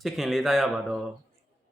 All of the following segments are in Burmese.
ချစ်ခင်လေးစားရပါတော့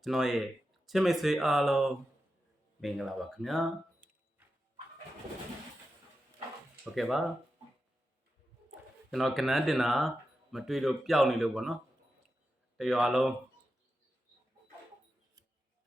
ကျွန်တော်ရဲ့ချစ်မိတ်ဆွေအားလုံးမင်္ဂလာပါခင်ဗျာโอเคပါကျွန်တော်ကနန်းတင်တာမတွေ့လို့ပျောက်နေလို့ပေါ့နော်တရွာလုံး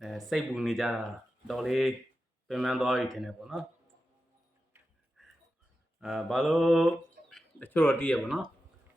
အဲစိတ်ပူနေကြတာတော်လေးပြင်ပန်းသွားပြီထင်တယ်ပေါ့နော်အာဘာလို့တချို့တော့တည်ရပေါ့နော်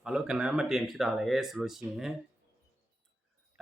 ဘာလို့ကနန်းမတင်ဖြစ်တာလဲဆိုလို့ရှိရင်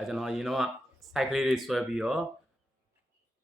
အဲကျွန်တော်အရင်တော့ site ကလေးတွေဆွဲပြီးတော့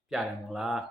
ပြတယ်မို့လား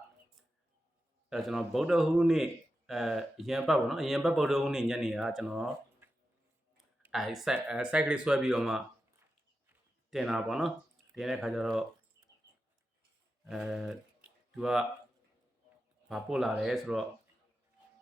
အဲကျွန်တော်ဗုဒ္ဓဟူးနေ့အဲအရင်ဘက်ပေါ့နော်အရင်ဘက်ဗုဒ္ဓဟူးနေ့ညနေကကျွန်တော်အဲ site အဲ site ကလေးဆွဲပြီးတော့မှတင်တာပေါ့နော်တင်တဲ့ခါကျတော့အဲသူကဘာပို့လာလဲဆိုတော့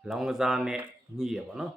လောင်းကစားနဲ့ညှိရပေါ့နော်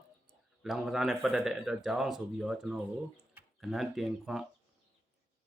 လောင်းကစားနဲ့ပတ်သက်တဲ့အတွက်ကြောင့်ဆိုပြီးတော့ကျွန်တော်ကိုကနန်းတင်ခွန့်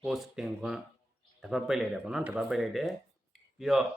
post တင်ခွန့်တစ်ပတ်ပိတ်လိုက်တယ်ပေါ့နော်တစ်ပတ်ပိတ်လိုက်တယ်ပြီးတော့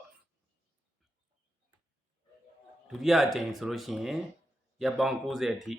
ဒုတိယအကြိမ်ဆိုလို့ရှိရင်ရက်ပေါင်း90အထိ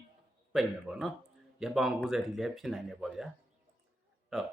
ပိတ်မယ်ပေါ့နော်ရက်ပေါင်း90အထိလည်းဖြစ်နိုင်တယ်ပေါ့ဗျာအဲ့တော့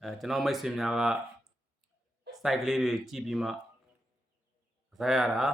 အဲကျွန်တော်မိတ်ဆွေများက site ကလေးတွေကြည့်ပြီးမှကစားရတာ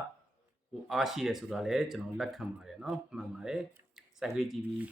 ကိုအားရှိတယ်ဆိုတာလည်းကျွန်တော်လက်ခံပါတယ်เนาะမှန်ပါတယ် site ကလေးကြည့်ပြီး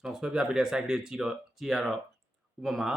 ကျွန်တော်ဆွဲပြပေးတဲ့ site ကလေးကြည့်တော့ကြည့်ရတော့ ဥပမာ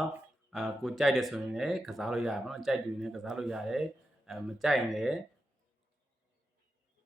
အာကိုကြိုက်တယ်ဆိုရင်လည်းကစားလို့ရတယ်ပေါ့နော်ကြိုက်တယ်လည်းကစားလို့ရတယ်အဲမကြိုက်ရင်လည်း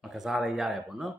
မကစားလည်းရတယ်ပေါ့နော်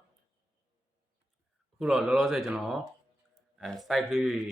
အခုတော့လောလောဆယ်ကျွန်တော်အဲ site ကလေးတွေ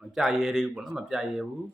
မပြရဲသေးဘူးပေါ့နော်မပြရဲဘူး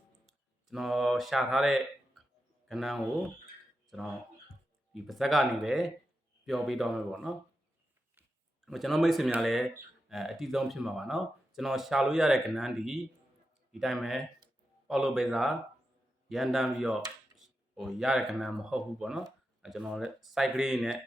ကျွန်တော်ရှာထားတဲ့ကဏ္ဍကိုကျွန်တော်ဒီပါဇက်ကနေပဲပြောပေးတော့မယ်ပေါ့နော်ဟိုကျွန်တော်မိတ်ဆွေများလည်းအဲအတိဆုံးဖြစ်မှာပါနော်ကျွန်တော်ရှာလို့ရတဲ့ကဏ္ဍဒီ ဒီတိုင်းပဲပေါလိုဘေစာရန်တန်းပြီးတော့ဟိုရတဲ့ကဏ္ဍမဟုတ်ဘူးပေါ့နော်ကျွန်တော်လည်း site grade နဲ့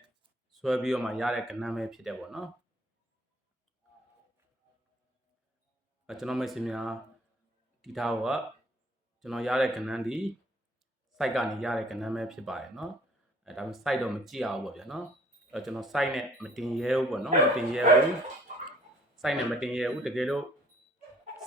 ဆွဲပြီးတော့မှရတဲ့ကဏ္ဍပဲဖြစ်တယ်ပေါ့နော်ကျွန်တော်မိတ်ဆွေများဒီထားကကျွန်တော်ရတဲ့ကဏ္ဍဒီ site ကနေရတဲ့ကဏ္ဍပဲဖြစ်ပါတယ်နော်အဲဒါပေမဲ့ site တော့မကြည့်အောင်ပေါ့ဗျာနော်အဲကျွန်တော် site နဲ့မတင်ရဲဘူးပေါ့နော်မတင်ရဲဘူး site နဲ့မတင်ရဲဘူးတကယ်လို့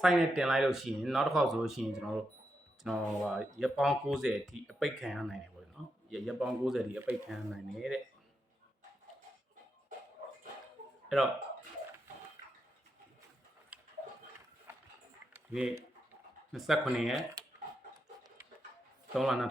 ဆိုင်နဲ့တင်လိုက်လို့ရှိရင်နောက်တစ်ခေါက်ဆိုလို့ရှိရင်ကျွန်တော်တို့ကျွန်တော်ဟာရပ်ပေါင်း60အထိအပိတ်ခံရနိုင်တယ်ပေါ့နော်ရပ်ပေါင်း60အထိအပိတ်ခံရနိုင်တယ်တဲ့အဲ့တော့ဒီ29ရက်3လ2025မန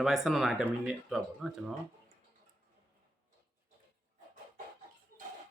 က်ပိုင်း7:00နာရီတမိနစ်အတွက်ပေါ့နော်ကျွန်တော်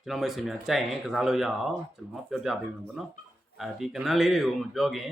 ကျွန်တော်မိတ်ဆွေများကြိုက်ရင်ကစားလို့ရအောင်ကျွန်တော်ပြောပြပေးမယ်ပေါ့နော်အဲဒီကနန်းလေးတွေကိုမပြောခင်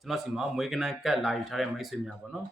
ကျွန်တော်စီမှာမွေးကနန်းကတ်လာယူထားတဲ့မိတ်ဆွေများပေါ့နော်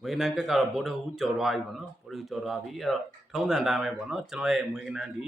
မွေးကနန်းကတ်ကတော့ဗိုလ်တဟူကြော်သွားပြီပေါ့နော်ဗိုလ်တဟူကြော်သွားပြီအဲ့တော့ထုံးစံတိုင်းပဲပေါ့နော်ကျွန်တော်ရဲ့မွေးကနန်းဒီ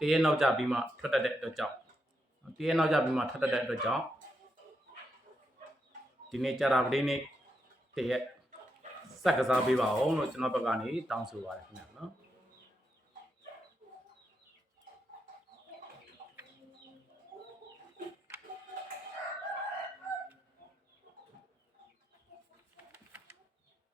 တရက်နောက်ကျပြီးမှထွက်တတ်တဲ့အတွက်ကြောင့်တရက်နောက်ကျပြီးမှထွက်တတ်တဲ့အတွက်ကြောင့်ဒီနေ့ကြာတာပတိနေ့တရက်စက်ကစားပေးပါအောင်လို့ကျွန်တော်ဘက်ကနေတောင်းဆိုပါတယ်ခင်ဗျာနော်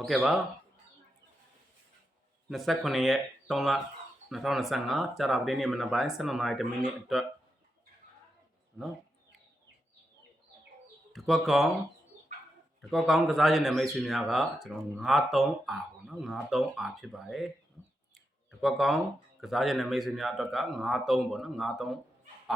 ဟုတ်ကဲ့ပါ29ရက်3လ2025ကြာတာပတိနေ့မနက်ပိုင်း7:00နာရီမိနစ်အတွက်နော်တကွက်ကောင်တကွက်ကောင်ကစားခြင်းနဲ့မိတ်ဆွေများကကျွန်တော်93 R ပေါ့နော်93 R ဖြစ်ပါတယ်တကွက်ကောင်ကစားခြင်းနဲ့မိတ်ဆွေများအတွက်က93ပေါ့နော်93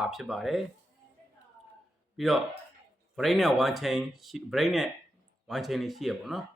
R ဖြစ်ပါတယ်ပြီးတော့ brain နဲ့ one chain brain နဲ့ one chain လေးရှိရပေါ့နော်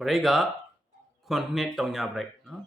break ကခွန်နှစ်တောင်ညာ break နော်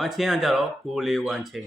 one chain ကကြတော့ကိုလေး one chain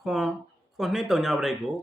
ခွန်ခွန်နှစ်တောင်ညာ break ကို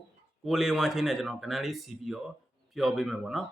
ကိုလေး one chain နဲ့ကျွန်တော်ကဏ္ဍလေးစီပြီးတော့ပြောပေးမယ်ပေါ့နော်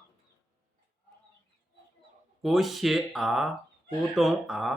68 R 93 R 91 R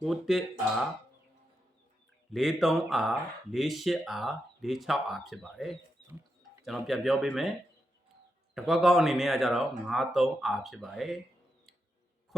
43 R 48 R 46 R ဖြစ်ပါတယ်ကျွန်တော်ပြန်ပြောပေးမယ်တကွက်ကောက်အနေနဲ့ကကြတော့53 R ဖြစ်ပါတယ်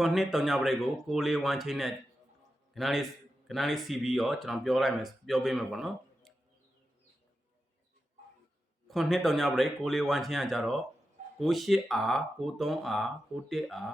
ခွန်နှစ်တုံညာပရိတ်ကိုကိုလေးဝမ်းချင်းနဲ့ခဏလေးခဏလေးစီပြီးတော့ကျွန်တော်ပြောလိုက်မယ်ပြောပေးမယ်ပေါ့နော်ခွန်နှစ်တုံညာပရိတ်ကိုလေးဝမ်းချင်းကကြတော့ 68R 93R 91R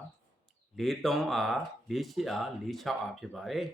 43R 48R 46R ဖြစ်ပါတယ်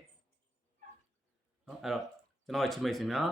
เนาะအဲ့တော့ ကျွန်တော်ရဲ့ချစ်မိတ်ဆွေများ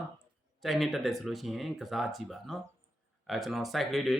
ကြိုက်နှစ်တက်တယ်ဆိုလို့ရှိရင်ကစားကြည့်ပါနော်အဲကျွန်တော် site ကလေးတွေ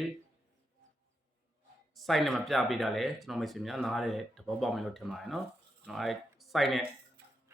site နဲ့မပြပေးတာလဲကျွန်တော်မိတ်ဆွေများနားတယ်တဘောပေါက်မယ်လို့ထင်ပါတယ်နော်ကျွန်တော်အဲ site နဲ့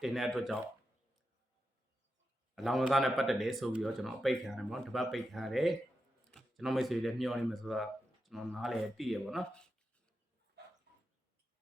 တင်တဲ့အတွက်ကြောင့်အလောင်းကစားနဲ့ပတ်သက်တယ်ဆိုပြီးတော့ကျွန်တော်အပိတ်ခံရတယ်ပေါ့နော်တပတ်ပိတ်ခံရတယ်ကျွန်တော်မိတ်ဆွေတွေလည်းမျှော်နေမယ်ဆိုတာကျွန်တော်နားလဲသိရပေါ့နော်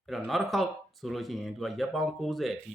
အဲ့တော့နောက်တစ်ခေါက်ဆိုလို့ရှိရင်သူကရက်ပေါင်း60အထိ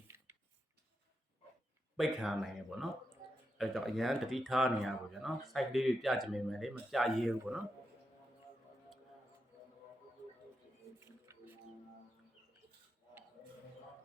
ပိတ်ခံရနိုင်တယ်ပေါ့နော်အဲ့တော့အရန်တတိထားနေရပါဗျာနော် site လေးတွေပြချင်ပေမဲ့လေမပြရေးဘူးပေါ့နော်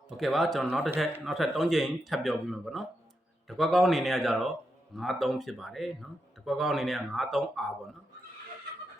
โอเคပါကျွန်တော်နောက်တစ်ထပ်နောက်ထပ်3ချိန်ထပ်ပြောပြီးမှာပေါ့နော်တကွက်ကောင်းအနေနဲ့ကကြတော့93ဖြစ်ပါတယ်နော်တကွက်ကောင်းအနေနဲ့က 93R ပေါ့နော်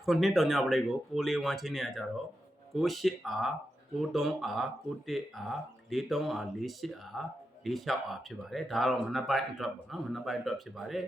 ခုနှစ်တောင်ညပလိတ်ကို641ချင်းနဲ့ကကြတော့98R 93R 91R 43R 48R 46R ဖြစ်ပါတယ်ဒါကတော့မနက်ပိုင်းအတွက်ပေါ့နော်မနက်ပိုင်းအတွက်ဖြစ်ပါတယ်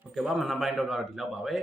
โอเคပါမနက်ပိုင်းအတွက်ကတော့ဒီလောက်ပါပဲ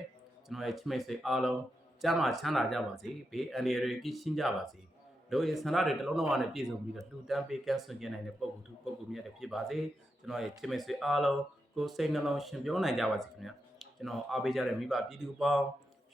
ကျွန်တော်ရဲ့ချစ်မိတ်ဆွေအားလုံးကျမ်းမာချမ်းသာကြပါစေဘေးအန္တရာယ်တွေပြည့်ရှင်းကြပါစေ လို့ရင်ဆန္ဒတွေတစ်လုံးလုံးနဲ့ပြည့်စုံပြီးတော့လှူဒန်းပေးကမ်းဆွင်ကျင်နိုင်တဲ့ပုံကူသူပုံကူမြတ်တွေဖြစ်ပါစေကျွန်တော်ရဲ့ချစ်မိတ်ဆွေအားလုံးကိုယ်စိတ်နှလုံးရှင်ပြောနိုင်ကြပါစေခင်ဗျာကျွန်တော်အားပေးကြတဲ့မိဘပြည်သူပေါင်း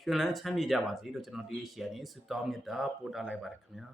ရှင်လန်းချမ်းမြေ့ကြပါစေလို့ကျွန်တော်ဒီရှီယာနေဆုတောင်းမြတ်တာပို့တာလိုက်ပါတယ်ခင်ဗျာ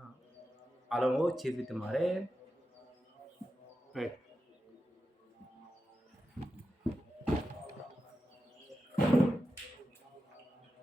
အားလုံးကိုကျေးဇူးတင်ပါတယ်ဟဲ့